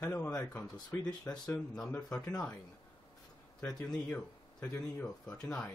Hello and welcome to Swedish lesson number 39. 39, 39, 39.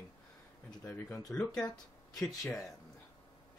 And today we're going to look at kitchen.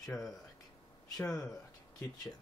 Kök, kök, kitchen.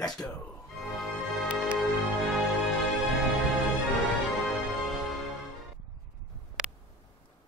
Let's go!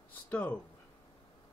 Stove.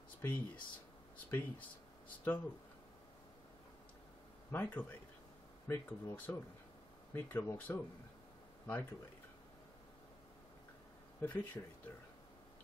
Spis, spis, stove. Microwave. Mikrovågsugn. Mikrovågsugn. Microwave. Refrigerator.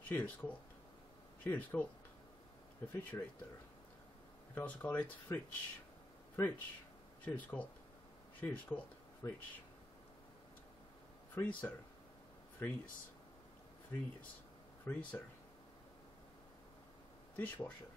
Kylskåp. Kylskåp. Refrigerator. Vi kan också kalla det fridge. Fridge. Kylskåp. Kylskåp. Fridge. Freezer. Freeze. Freeze. Freezer. Dishwasher.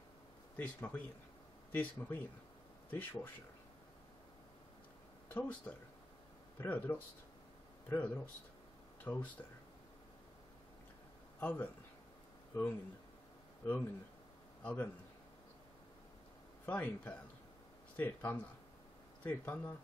Diskmaskin. Diskmaskin. Dishwasher. Toaster. Brödrost. Brödrost. Toaster. Oven. Ugn. Ugn. Oven. Frying pan. Stekpanna. Stekpanna.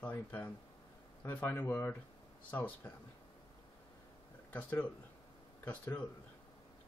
Frying pan. And the final word. Saucepan. Kastrull. Kastrull.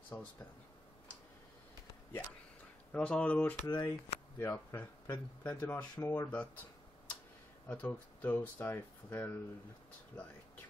Saucepan. Yeah. That was all the words for today. There are plenty much more, but I took those I felt like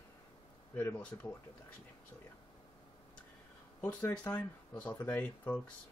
the most important actually. So yeah. Hope to next time. That's all for today, folks.